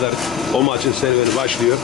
Arkadaşlar o maçın serüveni başlıyor.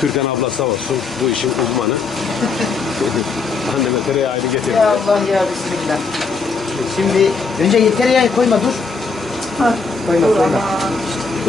Türkan abla sağ olsun bu işin uzmanı. Anneme tereyağını getirdi. Ya Allah ya Bismillah. Şimdi önce tereyağı koyma dur. Ha, koyma koyma.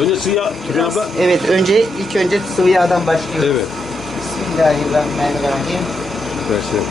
Önce suya Türkan abla. Evet önce ilk önce sıvı yağdan başlıyoruz. Evet. Bismillahirrahmanirrahim. Versin.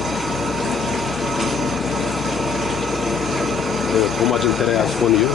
Evet bu macın tereyağı konuyor.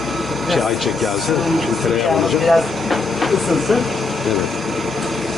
Şey ayçiçek yağı. Şimdi tereyağı olacak. Biraz ısınsın. Evet.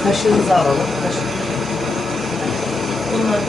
Kaşığımızı alalım. Kaşık. Bunlar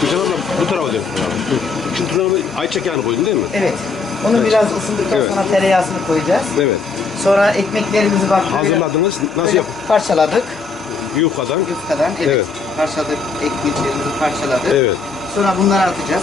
Türkan abla bu tarafa dön. Şimdi Türkan abla ayçiçek yağını koydun değil mi? Evet. Onu Evet. biraz ısındıktan Evet. sonra tereyağını koyacağız. Evet. Sonra ekmeklerimizi bak Hazırladınız. Nasıl yap? Parçaladık. Yufkadan. Yufkadan. Evet. Evet. Parçaladık. Ekmeklerimizi parçaladık. Evet. Sonra bunları atacağız.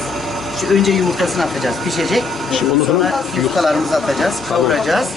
Şu önce yumurtasını atacağız. Pişecek. Şimdi ondan sonra sonra yufkalarımızı atacağız. Kavuracağız.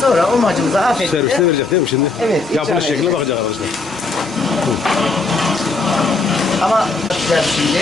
Sonra o macımızı afiyetle Serviste verecek değil mi şimdi? Evet, ikram Yapılış şekline edeceğiz. bakacak arkadaşlar. ama atacağız şimdi.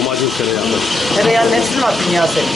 O macun tereyağı. Tereyağının hepsini mi attın Yasemin?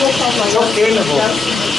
Yok abla. Çok değil mi bu?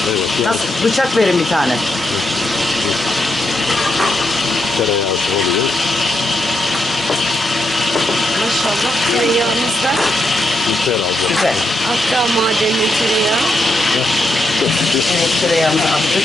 Evet. Yani Nasıl? Bıçak verin bir tane. tereyağı oluyor. Maşallah tereyağımız da Güzel abla. Güzel. hatta madenli tereyağı. Evet tereyağını attık.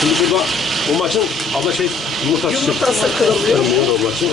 Şimdi burada o maçın abla şey yumurtası Yumurtası kırılıyor. Kırılıyor o maçın.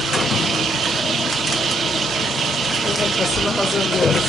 Yumurtasını hazırlıyoruz.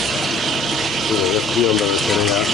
Evet. Bir yandan da tereyağı.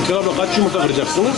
Güzel abla kaç yumurta kıracaksınız?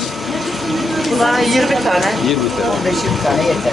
Buna 20 tane. 20 tane. 15-20 tane yeter.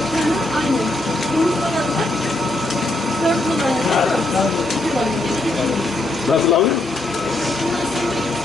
Nasıl abi?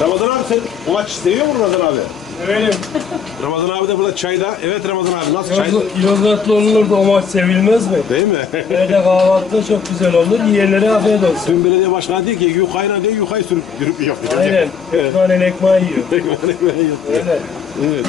Ramazan abi sen maç seviyor musun Ramazan abi? Öyle. Ramazan abi de burada çayda. Evet Ramazan abi nasıl çay? Yozgatlı olunur da o maç sevilmez mi? Değil mi? Evde kahvaltıda çok güzel olur. Yiyenlere afiyet olsun. Dün belediye başkanı diyor ki yukayla diyor yukayı sürüp yürüp yapıyor. Aynen. Evet. Ekmeğin ekmeği yiyor. Öyle. evet.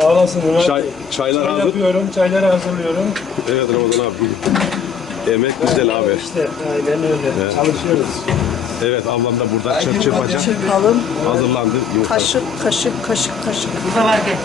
Sağ olasın Murat Çay, Bey. çaylar Çay hazır. yapıyorum, çayları hazırlıyorum. Evet Ramazan abi. Emek güzel abi. İşte aynen öyle. Çalışıyoruz. Evet ablam da burada çöp çırpacak. Çırpalım. Hazırlandı yumurta. Kaşık kaşık kaşık kaşık. Burada var gel.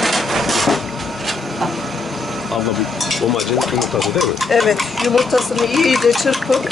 Abla bu o macın yumurtası değil mi? Evet yumurtasını iyice çırpıp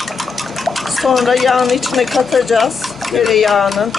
sonra yağın içine katacağız. Tereyağının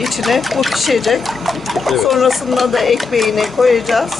içine bu pişecek. Evet. Sonrasında da ekmeğini koyacağız.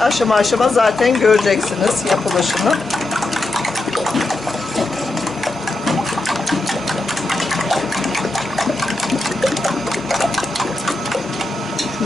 Aşama aşama zaten göreceksiniz yapılışını.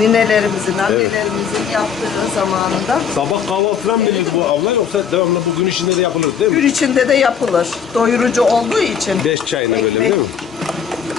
Ninelerimizin, annelerimizin yaptığı zamanında Sabah kahvaltıdan verildi bu abla yoksa devamlı bu gün içinde de yapılır değil mi? gün içinde de yapılır. Doyurucu olduğu için. Beş çayına böyle değil mi?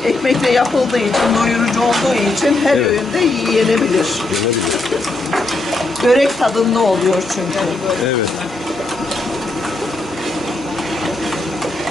Ekmekle yapıldığı için, doyurucu olduğu için her Evet. öğünde yiyebilir. Yenebilir. Börek tadında oluyor çünkü. Evet.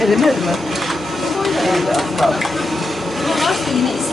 Erimedi mi?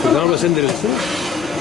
Kızlar abla sen nerelisin?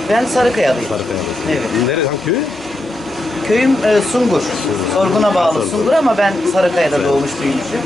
Ben Sarıkaya'lıyım. Sarıkaya'da. Evet. Nerede hangi köy? Köyüm e, Sungur. Sorgun'a bağlı Sungur ama ben Sarıkaya'da doğmuş büyümüşüm.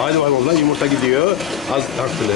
Haydi bakalım abla yumurta gidiyor. Az taktile.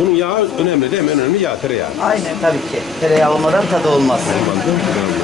Bunun yağı önemli değil mi? En önemli yağ tereyağı. Aynen. Tabii ki. Tereyağı olmadan tadı olmaz. Olmaz değil mi?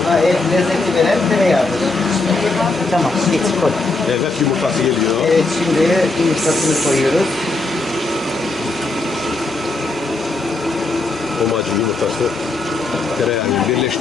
Ha, et lezzeti veren tereyağıdır. Tamam, getir koy. Evet yumurtası geliyor. Evet, şimdi yumurtasını koyuyoruz. O macun yumurtası tereyağıyla birleşti.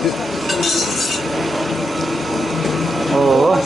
Oo,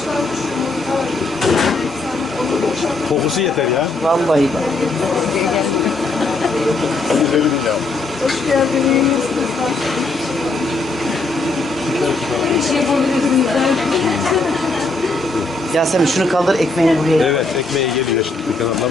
Kokusu yeter ya. vallahi bak. Hoş geldiniz. Yasemin şunu kaldır, ekmeğini buraya. Evet ekmeği geliyor şimdi Türkan ablam.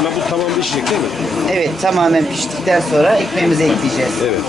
Abla bu tamam pişecek değil mi? Evet, tamamen piştikten sonra ekmeğimizi ekleyeceğiz. Evet.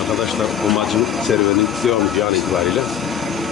Arkadaşlar o macun serüveni devam ediyor an itibariyle.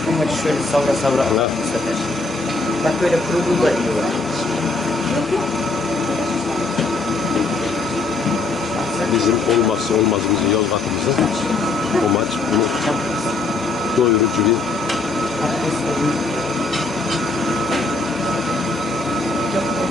Ama şöyle savra savra Ha. bu sefer. Bak böyle kurulu da iyi var. Bizim olmazsa olmazımız Yozgat'ımızın o maç bunu doyurucu bir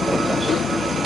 Sonra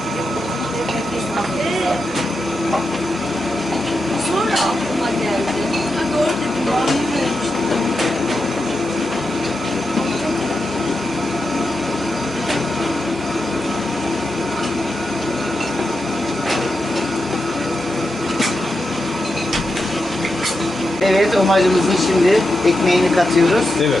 Evet omacımızın şimdi ekmeğini katıyoruz. Evet.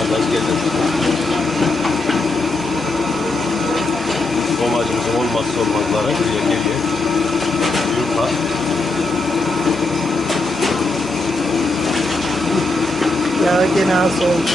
Allah geldi. Domacımızın olmazsa olmazları buraya geliyor. Yumurta. Ya gene az oldu.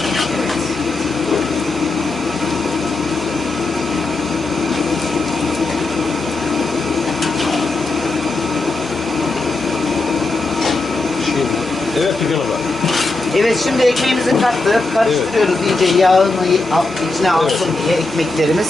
Şimdi. Evet Türkan abla. Evet şimdi ekmeğimizi kattık. Karıştırıyoruz iyice yağını al- içine alsın diye ekmeklerimiz.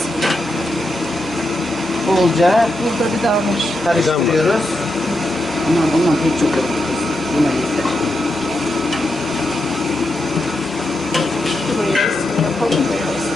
Bolca Burada bir dalmış. karıştırıyoruz. Aman aman pek çok yok. Buna yeter. Buraya resim yapalım mı yoksa?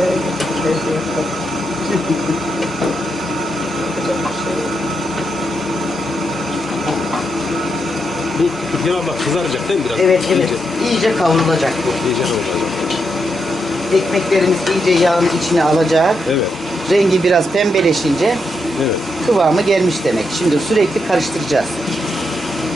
Evet, böyle yapalım. Yapacak bir şey yok. Bu Türkan abla kızaracak değil mi biraz? Evet evet. İyice, İyice kavrulacak bu. iyice ne olacak? Ekmeklerimiz iyice yağın içine alacak. Evet. Rengi biraz pembeleşince Evet. kıvamı gelmiş demek. Şimdi sürekli karıştıracağız.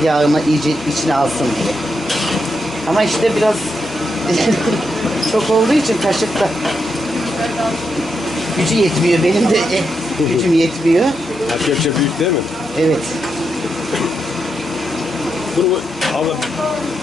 Yağını iyice içine alsın diye. Ama işte biraz çok olduğu için kaşıkta gücü yetmiyor. Benim de gücüm yetmiyor. Ha, kepçe büyük değil mi? Evet. Bunu abla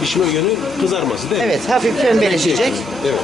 pişme yönü kızarması değil mi? Evet hafif pembeleşecek. Evet.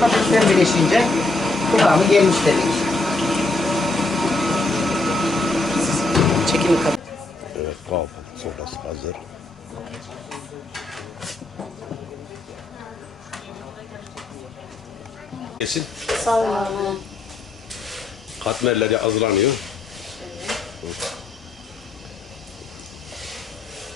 Hafif pembeleşince kıvamı gelmiş demek. Çekimi kapat. Evet kahvaltı sofrası hazır. Kesin. Sağ olun. Katmerler hazırlanıyor.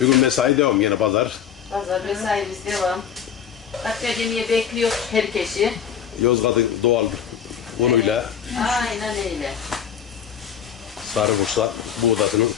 Bugün mesai devam yine pazar. Pazar mesaimiz devam. Akademiye bekliyor herkesi. Yozgat'ın doğal unuyla Aynen öyle. sarı bursa buğdasının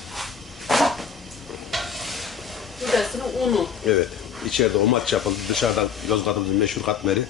Burasının unu. evet içeride o maç yapıldı dışarıdan Yozgat'ımızın meşhur katmeri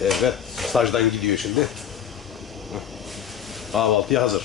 evet stajdan gidiyor şimdi. Kahvaltıya hazır.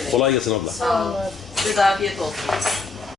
Evet. Kolay gelsin abla. Sağ olun. Size de afiyet olsun.